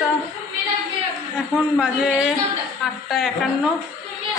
তা এখন বাজে আটটা একান্ন।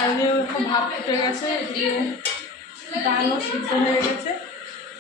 আর খুব ভাব ফুটে গেছে ডালও সিদ্ধ হয়ে গেছে।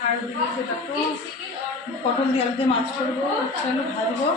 আর সেটা তো পটল দিয়ে আলু দিয়ে মাছ করব সেগুলো ভাজবো।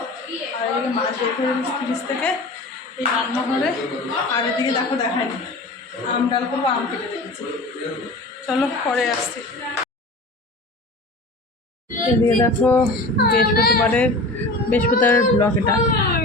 আর এদিকে মাছ দিচ্ছি ফ্রিজ থেকে, এই রান্নাঘরে। আর এদিকে দেখো দেখায়নি আম ডাল করব, আম কেটে রেখেছি। চলো, পরে আসছি। এদিকে দেখো বৃহস্পতিবারের বৃহস্পতিবারের ব্লক এটা।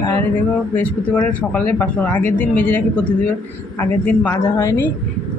আর দেখো বৃহস্পতিবারের সকালে বাসন আগের দিন মেজে রাখি প্রতিদিন আগের দিন মাজা হয়নি।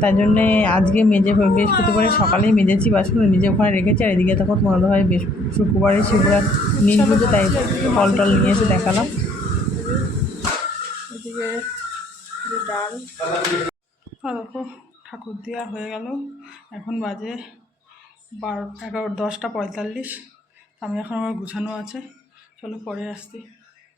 তাই জন্যে আজকে মেজে বৃহস্পতিবারের সকালেই মেজেছি বাসন নিজে ওখানে রেখেছি। আর এদিকে তখন মনে হয় বেশ শুক্রবারে শিবরাত নীল পুজো, তাই ফল টল নিয়ে এসে দেখালাম। এদিকে ডাল ঠাকুর দেওয়া হয়ে গেল। এখন বাজে বারো, এগারো, দশটা পঁয়তাল্লিশ। আমি এখন আমার গুছানো আছে। চলো পরে আসছি।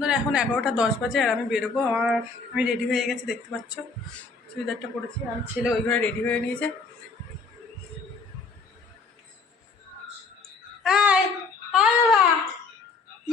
ধরো এখন এগারোটা দশ বাজে আর আমি বেরোবো। আমার, আমি রেডি হয়ে গেছি, দেখতে পাচ্ছ? চুড়িদারটা পরেছি। আর ছেলে ওই ঘরে রেডি হয়ে নিয়েছে।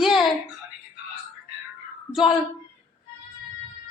ইয়ে জল।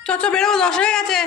চ বেরোবো, দশ হয়ে গেছে।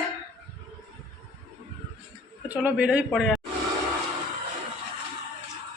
চলো বেরোই, পরে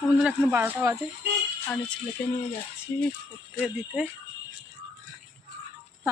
আমাদের এখন বারোটা বাজে। আমি ছেলেকে নিয়ে যাচ্ছি পড়তে দিতে।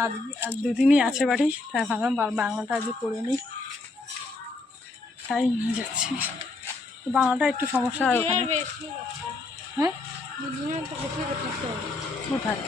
আর আর দুদিনই আছে বাড়ি তাই ভাবলাম বাংলাটা আজকে পড়ে নিই। তাই নিয়ে যাচ্ছি। বাংলাটা একটু সমস্যা হয় ওখানে। হ্যাঁ? কোথায়?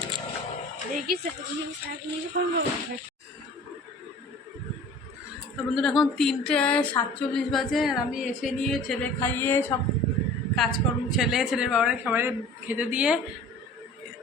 তো বন্ধুরা এখন তিনটে সাতচল্লিশ বাজে। আর আমি এসে নিয়ে ছেলে খাইয়ে সব কাজকর্ম ছেলে, ছেলের বাবারে সবাই খেতে দিয়ে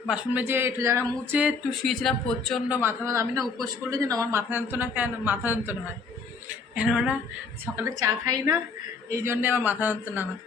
বাসন মেজে একটু জায়গা মুছে, একটু শুয়েছিলাম প্রচণ্ড মাথা আমি না উপোস করলে যেন আমার মাথা যন্ত্রণা কেন, মাথা যন্ত্রণা হয়। কেননা সকালে চা খাই না, এই জন্যে আমার মাথা যন্ত্রণা হয়।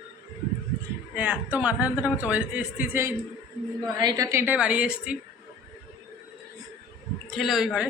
এত মাথা যন্ত্রণা হচ্ছে এসছি সেই এইটা ট্রেনটায় বাড়ি এসছি। ছেলে ওই ঘরে।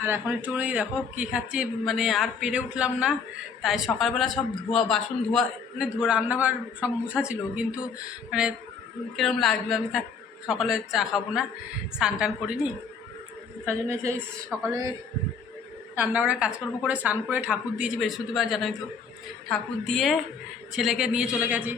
আর এখন একটুখানি দেখো কী খাচ্ছি মানে আর পেরে উঠলাম না। তাই সকালবেলা সব ধোয়া, বাসন ধোয়া মানে ধোয়া, রান্নাঘর সব মুছা ছিল। কিন্তু মানে কীরকম লাগল আমি তা সকালে চা খাব না, স্নান টান করিনি। তাই জন্য সেই সকালে রান্নাঘরে কাজকর্ম করে স্নান করে ঠাকুর দিয়েছি বৃহস্পতিবার, জানোই তো। ঠাকুর দিয়ে ছেলেকে নিয়ে চলে গেছি।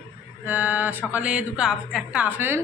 সকালে দুটো একটা আপেল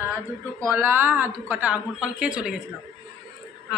আর দুটো কলা আর দু কটা আঙুর ফল খেয়ে চলে গেছিলাম।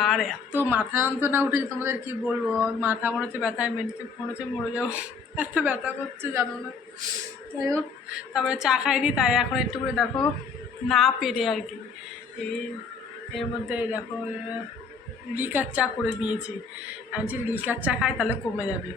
আর এত মাথা যন্ত্রণা উঠেছে, তোমাদের কি বলব? মাথা মনে হচ্ছে ব্যথায় মেরেছে মনে হচ্ছে, মরে যাব। এত ব্যথা করছে, জানো না। যাই হোক, তারপরে চা খাইনি, তাই এখন একটু করে দেখো, না পেরে আর কি। এই, এর মধ্যে দেখো, লিকার চা করে নিয়েছি আমি যদি লিকার চা খাই, তাহলে কমে যাবে।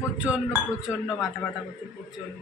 প্রচণ্ড প্রচণ্ড মাথা ব্যথা করছে, প্রচণ্ড।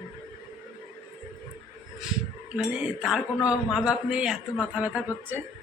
মানে তার কোনো মা বাপ নেই, এত মাথা ব্যথা করছে।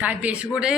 তাই বেশি করে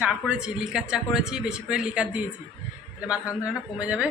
চা করেছি, লিকার চা করেছি, বেশি করে লিকার দিয়েছি। তাহলে মাথা যন্ত্রণাটা কমে যাবে।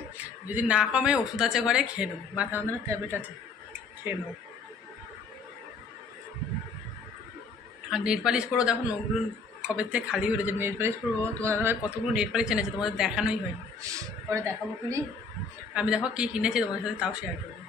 যদি না কমে, ওষুধ আছে ঘরে, খেয়ে নেব। মাথা যন্ত্রণার ট্যাবলেট আছে, খেয়ে নেব। আর নেট পালিশ করো, দেখো নখগুলো কবে থেকে খালি হয়ে রয়েছে। নেট পালিশ করব তোমাদের ভাই কতগুলো নেট পালিশ এনেছে, তোমাদের দেখানোই হয়নি। পরে দেখাবো খুনি। আমি দেখো কী কিনেছি, তোমাদের সাথে তাও শেয়ার করব।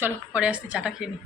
চলো, পরে আসতে চাটা খেয়ে নিই।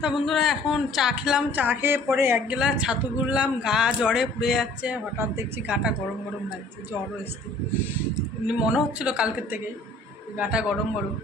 তা বন্ধুরা, এখন চা খেলাম, চা খেয়ে পরে এক গেলা ছাতু ঘুরলাম, গা জ্বরে পুড়ে যাচ্ছে, হঠাৎ দেখছি গাটা গরম গরম লাগছে, জ্বরও এসছে। এমনি মনে হচ্ছিল কালকের থেকে গাটা গরম গরম।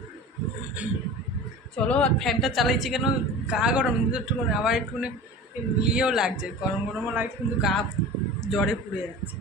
চলো, আর ফ্যানটা চালাইছি কেন? গা গরম, কিন্তু একটুখানি আবার একটুখানি ইয়েও লাগছে, গরম গরমও লাগছে, কিন্তু গা জ্বরে পুড়ে যাচ্ছে।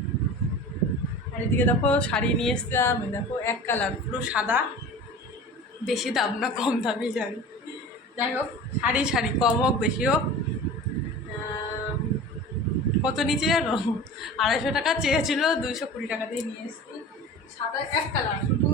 আর এদিকে দেখো, শাড়ি নিয়ে এসছিলাম দেখো, এক কালার, পুরো সাদা। বেশি দাম না, কম দামি শাড়ি যাই হোক, শাড়ি শাড়ি, কম হোক, বেশি হোক। কত নিচে জানো? আড়াইশো টাকা চেয়েছিল, দুইশো কুড়ি টাকা দিয়ে নিয়ে এসেছি। সাদা এক কালার, শুধু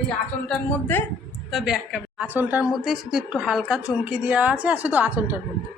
এই আঁচলটার মধ্যে তবে এক কালার আঁচলটার মধ্যে শুধু একটু হালকা চুমকি দেওয়া আছে, আর শুধু আঁচলটার মধ্যে।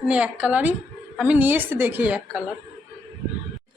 মানে এক কালারই। আমি নিয়ে এসেছি দেখি এক কালার।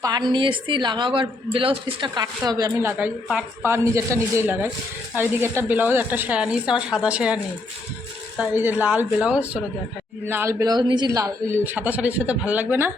পার নিয়ে এসেছি, লাগাবো আর ব্লাউজ পিসটা কাটতে হবে, আমি লাগাই। পার পার নিজেরটা নিজেই লাগাই। আর এদিকে একটা ব্লাউজ, একটা সায়া নিয়েছি, আমার সাদা সায়া নেই। তা এই যে লাল ব্লাউজ, চলো দেখাই। লাল ব্লাউজ নিয়েছি, লাল, সাদা শাড়ির সাথে ভালো লাগবে না?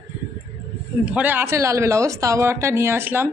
ঘরে আছে লাল ব্লাউজ, তাও একটা নিয়ে আসলাম।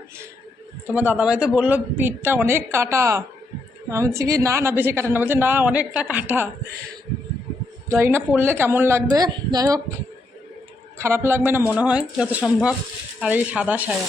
তোমার দাদাভাই তো বলল, পিঠটা অনেক কাটা। আমি বলছি কি, না না, বেশি কাটা না। বলছে, না, অনেকটা কাটা। জানি না পরলে কেমন লাগবে, যাই হোক। খারাপ লাগবে না মনে হয়, যত সম্ভব। আর এই সাদা সায়া।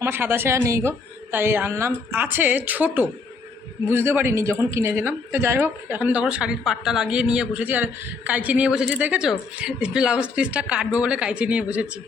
আমার সাদা সায়া নেই গো, তাই আনলাম। আছে ছোট, বুঝতে পারিনি যখন কিনেছিলাম। তো যাই হোক, এখন তখন শাড়ির পাটটা লাগিয়ে নিয়ে বসেছি। আর কাইচি নিয়ে বসেছি, দেখেছ? ব্লাউজ পিসটা কাটবো বলে কাইচি নিয়ে বসেছি।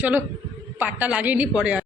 চলো, পাটটা লাগিয়ে নিই পরে আর।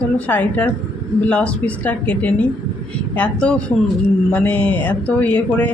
চলো, শাড়িটার ব্লাউজ পিসটা কেটে নিই। এত মানে এত ইয়ে করে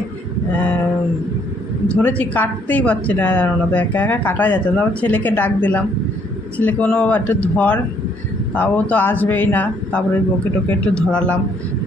ধরেছি কাটতেই পারছি না জানো না তো একা একা কাটা যাচ্ছে না। ছেলেকে ডাক দিলাম। ছেলেকে কোনো একটু ধর। তাও তো আসবেই না। তারপরে বকে টোকে একটু ধরালাম।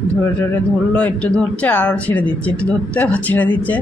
ধরে ধরে ধরলো একটু ধরছে আর ছেড়ে দিচ্ছে। একটু ধরতে আবার ছেড়ে দিচ্ছে।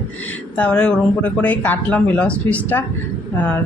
তারপরে ওরম করে করেই কাটলাম ব্লাউজ পিসটা। আর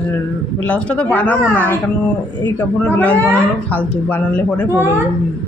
ব্লাউজটা তো বানাবো না কারণ এই কাপড়ের ব্লাউজ বানানো ফালতু। বানালে পরে পরে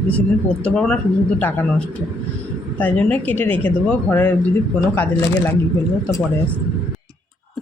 বেশি দিন পরতে পারব না শুধু শুধু টাকা নষ্ট। তাই জন্য কেটে রেখে দেবো। ঘরে যদি কোনো কাজে লাগে লাগিয়ে ফেলব তো পরে আসে।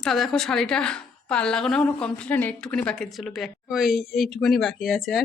তা দেখো শাড়িটা পাল লাগানো কোনো কমপ্লিট হয়নি, একটুখানি বাকি ছিল ব্যাগ। ওই এইটুকুনি বাকি আছে আর।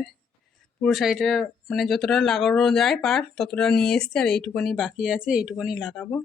পুরো শাড়িটা মানে যতটা লাগানো যায় পার, ততটা নিয়ে এসছি আর এইটুকুনি বাকি আছে, এইটুকুনি লাগাবো।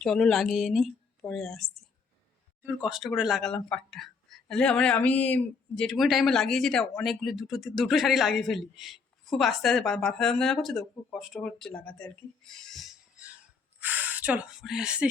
চলো লাগিয়ে নি, পরে আসছি। একটু কষ্ট করে লাগালাম পাটটা। তাহলে আমার, আমি যেটুকুনি টাইমে লাগিয়েছি, এটা অনেকগুলো, দুটো দুটো শাড়ি লাগিয়ে ফেলি। খুব আস্তে আস্তে বা- মাথা যন্ত্রণা করছে তো, খুব কষ্ট হচ্ছে লাগাতে আর কি। চলো, পরে আসছি।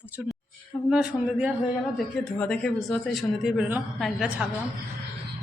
প্রচুর আপনার সন্ধ্যে দেওয়া হয়ে গেল, দেখে, ধোয়া দেখে বুঝতে পারছি এই সন্ধ্যে দিয়ে বেরোলাম। নাইটটা ছাড়লাম।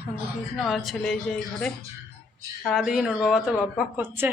সন্ধ্যে দিয়েছিলাম আর ছেলে এই যে এই ঘরে। সারাদিন ওর বাবা তো বক বক করছে।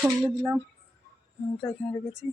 সন্ধ্যে দিলাম। ফোনটা এখানে রেখেছি।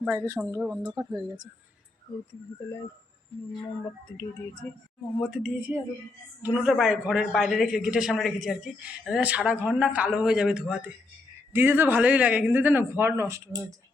বাইরে সন্ধ্যে অন্ধকার হয়ে গেছে। তো মোমবাতি দিয়ে দিয়েছি। মোমবাতি দিয়েছি আর দুটোটা বাইরে ঘরের বাইরে রেখে, গেটের সামনে রেখেছি আর কি। সারা ঘর না কালো হয়ে যাবে ধোয়াতে। দিতে তো ভালোই লাগে, কিন্তু যেন ঘর নষ্ট হয়ে যায়।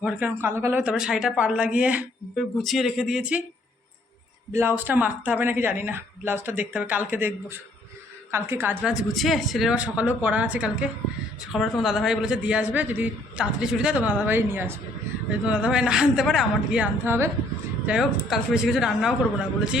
ঘর কেমন কালো কালো তারপরে শাড়িটা পার লাগিয়ে গুছিয়ে রেখে দিয়েছি। ব্লাউজটা মারতে হবে নাকি জানি না, ব্লাউজটা দেখতে হবে, কালকে দেখব। কালকে কাজ বাজ গুছিয়ে, ছেলের আবার সকালেও পড়া আছে কালকে। সকালবেলা তোমার দাদাভাই বলেছে দিয়ে আসবে, যদি তাড়াতাড়ি ছুটি দেয় তোমার দাদাভাই নিয়ে আসবে। যদি তোমার দাদাভাই না আনতে পারে, আমার গিয়ে আনতে হবে। যাই হোক, কালকে বেশি কিছু রান্নাও করব না, বলেছি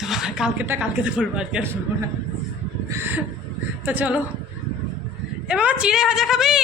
তোমার কালকেরটা কালকে তো করব আজকে আর করব না। তা চলো। এ বাবা, চিড়ে ভাজা খাবি?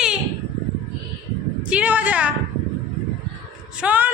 চিড়ে ভাজা? শোন।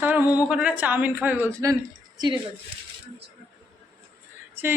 তারপরে মোমো কটারে চাউমিন খাবে বলছিলেন চিড়ে ভাজা। সেই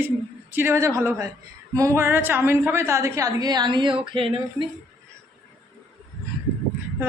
চিড়ে ভাজা ভালো খায় মোমো কটারে চাউমিন খাবে তা দেখি আজকে আনিয়ে ও খেয়ে নেবে আপনি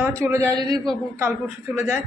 আবার চলে যায় যদি কাল পরশু চলে যায়।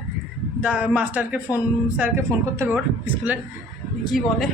মাস্টারকে ফোন স্যারকে ফোন করতে হবে ওর স্কুলের কী বলে?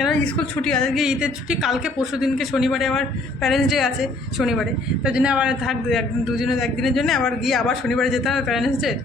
কেন স্কুল ছুটি আজকে ঈদের ছুটি, কালকে পরশু দিনকে শনিবারে আবার প্যারেন্টস ডে আছে শনিবারে। তার জন্য আবার থাক একদিন দুদিনের একদিনের জন্য আবার গিয়ে আবার শনিবারে যেতে হবে প্যারেন্টস ডে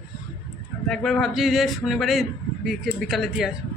একবার ভাবছি যে শনিবারে বিকে- বিকালে দিয়ে আসব।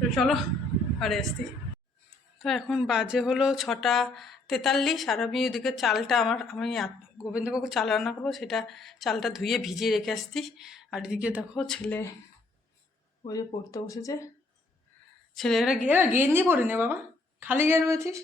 তো চলো, আরে আসতি তো এখন বাজে হলো ছটা তেতাল্লিশ, আর আমি ওদিকে চালটা আমার, আমি গোবিন্দভোগ চাল রান্না করব, সেটা চালটা ধুয়ে ভিজিয়ে রেখে আসতি আর এদিকে দেখো ছেলে, ওই যে পড়তে বসেছে। ছেলেরা গিয়ে গেঞ্জি পরে নে বাবা। খালি গিয়ে রয়েছিস?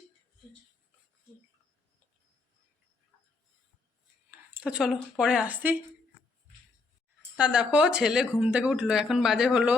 তো চলো, পরে আসছি। তা দেখো, ছেলে ঘুম থেকে উঠল। এখন বাজে হলো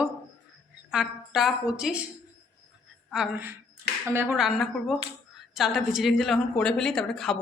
আটটা পঁচিশ। আর আমি এখন রান্না করব। চালটা ভিজিয়ে রেখেছিলাম এখন করে ফেলি, তারপরে খাব।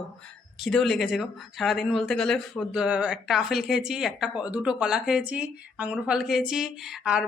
খিদেও লেগেছে গো। সারাদিন বলতে গেলে একটা আপেল খেয়েছি, একটা দুটো কলা খেয়েছি, আঙুর ফল খেয়েছি, আর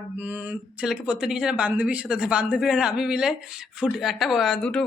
ছেলেকে পড়তে নিয়ে গেছিলাম বান্ধবীর সাথে। বান্ধবী আর আমি মিলে ফুট, একটা দুটো,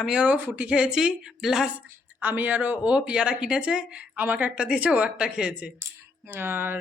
আমি আরও ফুটি খেয়েছি, প্লাস আমি আরও ও পেয়ারা কিনেছে, আমাকে একটা দিয়েছে, ও একটা খেয়েছে। আর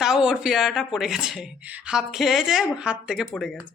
তাও ওর পেয়ারাটা পড়ে গেছে। হাফ খেয়েছে, হাত থেকে পড়ে গেছে।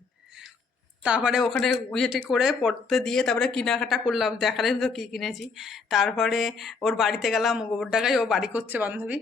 তারপরে ওখানে ইয়েটে করে পড়তে দিয়ে তারপরে কেনাকাটা করলাম, দেখালেন তো কী কিনেছি। তারপরে ওর বাড়িতে গেলাম, গোবর ডাকায় ও বাড়ি করছে, বান্ধবী।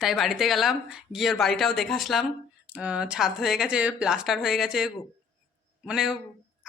তাই বাড়িতে গেলাম, গিয়ে ওর বাড়িটাও দেখে আসলাম। ছাদ হয়ে গেছে প্লাস্টার হয়ে গেছে মানে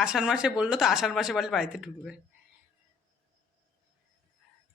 আষাঢ় মাসে বলল তো, আষাঢ় মাসে বলে বাড়িতে ঢুকবে।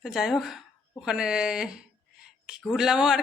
তো যাই হোক, ওখানে ঘুরলামও আর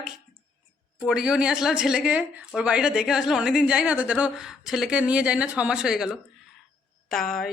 পড়িয়েও নিয়ে আসলাম ছেলেকে। ওর বাড়িটা দেখে আসলাম অনেকদিন যাই না তো, ধরো ছেলেকে নিয়ে যাই না, ছ মাস হয়ে গেল। তাই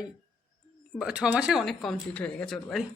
ছ মাসে অনেক কমপ্লিট হয়ে গেছে ওর বাড়ি।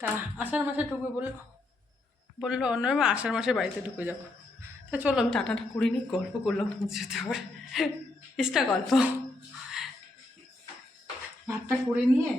তা আষাঢ় মাসে ঢুকবে বলল বলল অন্যরকম আষাঢ় মাসে বাড়িতে ঢুকে যাব তা চলো, আমি টাটাটা করিনি গল্প করলাম তোমার সাথে আবার। এক্সট্রা গল্প। ভাতটা করে নিয়ে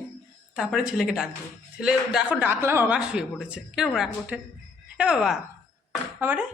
তারপরে ছেলেকে ডাকবো। ছেলে, দেখো, ডাকলাম, আবার শুয়ে পড়েছে। কীরকম রাগ ওঠে। এ বাবা বাবা রে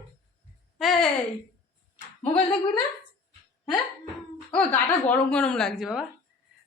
এই মোবাইল দেখবি না? হ্যাঁ? ও গাটা গরম গরম লাগছে বাবা।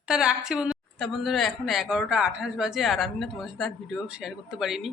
তা রাখছি বন্ধু। তা বন্ধুরা এখন এগারোটা আঠাশ বাজে আর আমি না তোমার সাথে আর ভিডিও শেয়ার করতে পারিনি।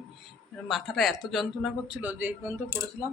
মাথাটা এত যন্ত্রণা করছিল যে পর্যন্ত করেছিলাম।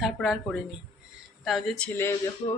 তারপর আর করিনি। তাও যে ছেলে দেখো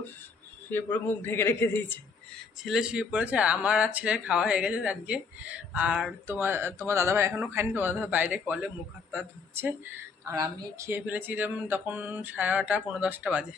শুয়ে পড়ে মুখ ঢেকে রেখে দিয়েছে। ছেলে শুয়ে পড়েছে আর আমার আর ছেলের খাওয়া হয়ে গেছে আজকে। আর তোমার তোমার দাদাভাই এখনও খায়নি তোমার দাদাভাই বাইরে কলে মুখ হাত পা ধুচ্ছে। আর আমি খেয়ে ফেলেছিলাম তখন সাড়ে নটা পনেরো দশটা বাজে।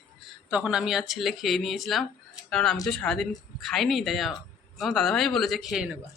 তখন আমি আর ছেলে খেয়ে নিয়েছিলাম। কারণ আমি তো সারাদিন খাইনি, তাই আমার দাদাভাই বলেছে খেয়ে নেবা।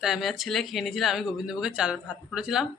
তাই আমি আর ছেলে খেয়ে নিয়েছিলাম। আমি গোবিন্দভোগের চাল ভাত করেছিলাম।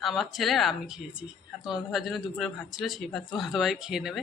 আমার ছেলে আর আমি খেয়েছি। আর তোমার দাদাভাইয়ের জন্য দুপুরে ভাত ছিল, সেই ভাত তোমার দাদাভাই খেয়ে নেবে।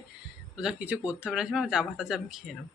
ওটা কিছু করতে হবে না সময় যা ভাত আছে আমি খেয়ে নেব।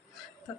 তা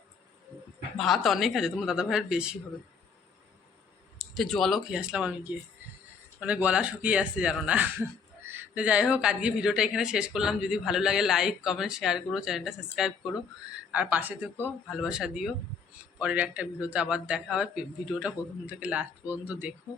ভাত অনেক আছে, তোমার দাদাভাইয়ের বেশি হবে। তো জলও খেয়ে আসলাম আমি গিয়ে। মানে গলা শুকিয়ে আসছে, জানো না। তো যাই হোক, আজকে ভিডিওটা এখানে শেষ করলাম। যদি ভালো লাগে লাইক কমেন্ট শেয়ার করো চ্যানেলটা সাবস্ক্রাইব করো। আর পাশে থেকো, ভালোবাসা দিও। পরের একটা ভিডিওতে আবার দেখা হয় ভিডিওটা প্রথম থেকে লাস্ট পর্যন্ত দেখো।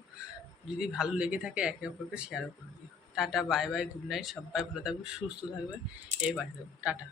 যদি ভালো লেগে থাকে, একে অপরকে শেয়ারও করে দিও। Tata bye bye good night সবাই ভালো থাকবে, সুস্থ থাকবে। এই বাড়ি টাটা।